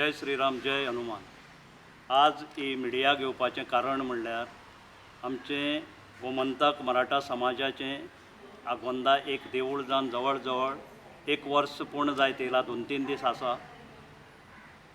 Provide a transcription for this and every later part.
जय श्रीराम जय हनुमान. आज ही मिडिया घेवपाचें कारण म्हणल्यार आमचें गोमंतक मराठा समाजाचें आगोंदा एक देवूळ जावन जवळ जवळ एक वर्स पूर्ण जायत येयला दोन तीन दीस आसा.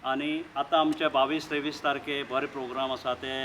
आनी आतां आमचे बावीस तेवीस तारखे बरे प्रोग्राम आसा ते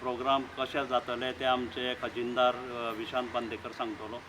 प्रोग्राम कशे जातले ते आमचे खजिनदार विशांत बांदेकर सांगतलो.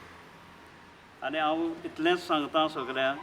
आनी हांव इतलेंच सांगता सगल्यांक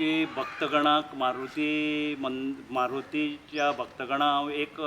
की भक्तगणाक मारुती मन मारुतीच्या भक्तगणां हांव एक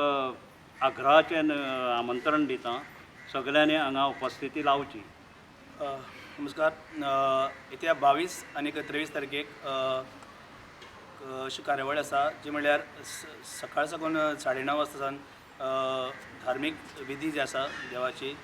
आग्रहाचें आमंत्रण दितां सगल्यांनी हांगा उपस्थिती लावची. नमस्कार. येत्या बावीस आनी त्रेवीस तारखेक अशी कार्यावळ आसा जी म्हणल्यार स- सकाळ साकून साडे णव वाजता सावन धार्मीक विधी जी आसा देवाची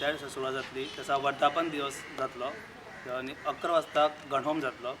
त्या दिसा सुरवात जातली. तसा वर्धापन दिवस जातलो. आनी अकरा वाजता गणहोम जातलो.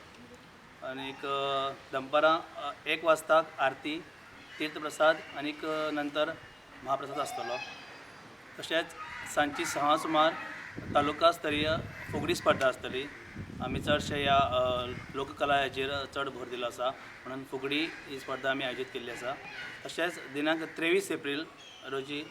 आनीक दनपारां एक वाजताक आरती तीर्थप्रसाद आनीक नंतर महाप्रसाद आसतलो तशेंच सांची सहा सुमार तालुका स्तरीय फुगडी स्पर्धा आसतली आमी चडशे ह्या लोककला हेचेर चड भर दिलो आसा म्हणून फुगडी ही स्पर्धा आमी आयोजीत केल्ली आसा तशेंच दिनांक त्रेवीस एप्रील रोजी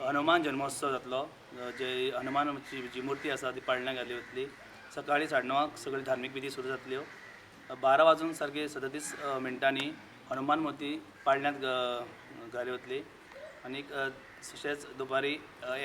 हनुमान जन्मोत्सव जातलो. जे हनुमानची जी मुर्ती आसा ती पाळण्यात घातली वतली सकाळी साडेणवाक सगळी धार्मीक विधी सुरू जातल्यो. बारा वाजून सारखे सदतीस मिनटांनी हनुमान मूर्ती पाळण्यात ग- घाली वतली आनीक तशेंच दुपारी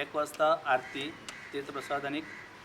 एक वाजता आरती तीर्थप्रसाद आणि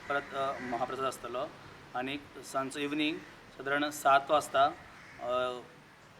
परत महाप्रसाद आसतलो आणि सांजचो इवनींग सादारण सात वाजता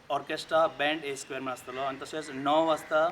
ऑर्केस्ट्रा बँड ए स्क्वेअर म्हणून आसतलो आनी तशेंच णव वाजता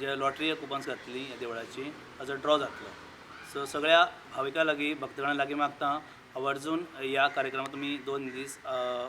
जे लॉटरी कुपन्स घातली ह्या देवळाची ताजो ड्रॉ जातलो सो सगळ्या भाविकां लागीं भक्तगणां लागीं मागता आवर्जून ह्या कार्यक्रमात तुमी दोन दीस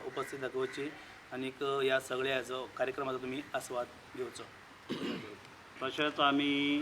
उपस्थित दाखोवची आनीक ह्या सगळ्या हेजो कार्यक्रमाचो तुमी आस्वाद घेवचो तशेंच आमी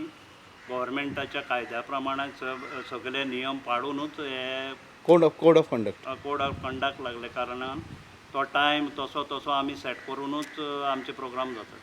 गव्हर्मेंटाच्या कायद्या प्रमाणे स- सगळे नियम पाळूनच हे code of code of conduct. Code of conduct लागले. कारणान तो टायम तसो तसो आमी सेट करूनच आमचे प्रोग्राम जातात.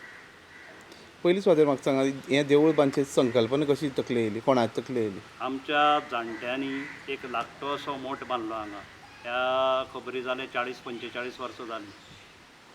पयलीं सुवातेर म्हाका सांगा हें देवूळ बांदचे संकल्पना कशी तकली येयली कोणाची तकली येयली आमच्या जाणट्यांनी एक लाकटो असो मोठ बांदलो हांगा ह्या खबरी जाले चाळीस पंचेचाळीस वर्सां जालीं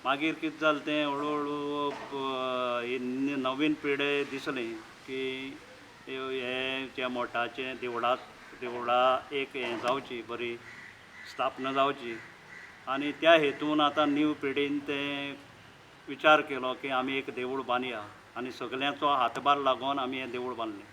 मागीर कितें जालें तें हळू हळू नवीन पिढे दिसली की हें त्या मोठाचें देवळात देवळा एक हें जावची बरी स्थापना जावची आनी त्या हेतून आतां न्यू पिढीन तें विचार केलो की आमी एक देवूळ बांदया आनी सगल्यांचो हातभार लागून आमी हें देवूळ बांदलें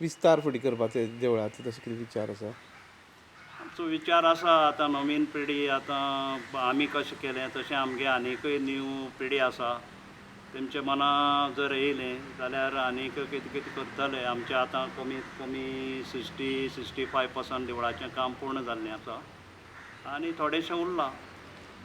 विस्तार फुडें करपाचे देवळाचो तशें कितें विचार आसा आमचो विचार आसा आतां नवीन पिढी आतां आमी कशें केलें तशें आमगे आनीकय न्यू पिढी आसा तेमचे मना जर येयलें जाल्यार आनीक कितें कितें करतले. आमचें आतां कमीत कमी सिक्स्टी सिक्स्टी फायव पर्संट देवळाचें काम पूर्ण जाल्लें आसा आनी थोडेंशें उरलां.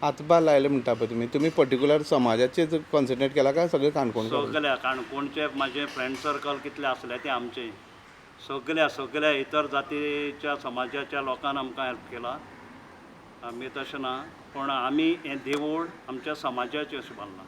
हातभार लायले म्हणटा पळय तुमी तुमी पर्टिक्युलर समाजाचेर कॉन्सन्ट्रेट केला काय सगळे काणकोण सगल्या काणकोणचे म्हाजे फ्रेंड सर्कल कितले आसले ते आमचे. सगल्या सगल्या इतर जातीच्या समाजाच्या लोकांन आमकां हेल्प केला. आमी तशें ना पूण आमी हें देवूळ आमच्या समाजाचें अशें बांदलां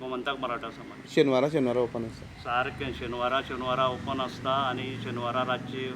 गोमंतक मराठा समाज. शेनवारा शेनवारा ओपन आसा सारकें शेनवारा शेनवारा ओपन आसता आनी शेनवारा रातची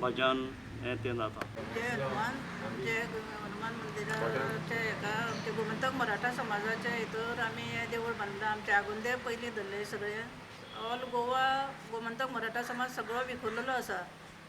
भजन हें तें जाता हनुमान आमचे हनुमान मंदिराचे हेका आमचे गोमंतक मराठा समाजाच्या हितूर आमी हें देवूळ बांदलां आमचे आगोंदे पयलीं धरले सगळे ऑल गोवा गोमंतक मराठा समाज सगळो विखुरलेलो आसा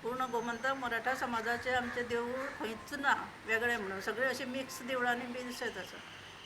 पूर्ण गोमंतक मराठा समाजाचें आमचें देवूळ खंयच ना वेगळें म्हणून सगळें अशें मिक्स देवळांनी बी अशेंच आसा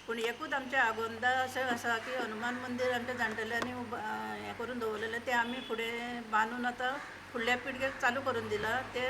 पूण एकूच आमचे आगोंदा अशें आसा की हनुमान मंदीर आमच्या जाणटेल्यांनी उब- हें करून दवरलेलें तें आमी फुडें बांदून आतां फुडल्या पिळगेक चालू करून दिला. ते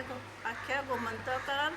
आख्या गोमंतकान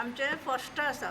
आमचे फर्स्ट आसा.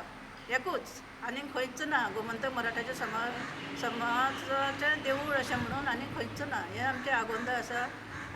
एकूच. आनी खंयच ना गोमंतक मराठाचे समाज समाजाचें देवूळ अशें म्हणून आनी खंयच ना. हें आमचें आगोंद आसा.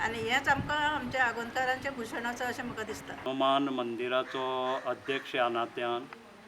आनी हेंच आमकां आमच्या आगोंदकारांचें भुशण आसा अशें म्हाका दिसता. हनुमान मंदिराचो अध्यक्ष ह्या नात्यान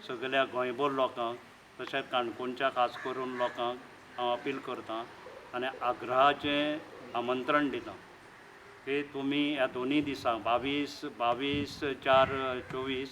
सगळ्या गोंयभर लोकांक तशेंच काणकोणच्या खास करून लोकांक हांव अपील करतां आनी आग्रहाचें आमंत्रण दितां. हे तुमी ह्या दोनी दिसांक बावीस बावीस चार चोवीस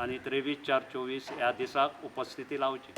आनी त्रेवीस चार चोवीस ह्या दिसाक उपस्थिती लावची.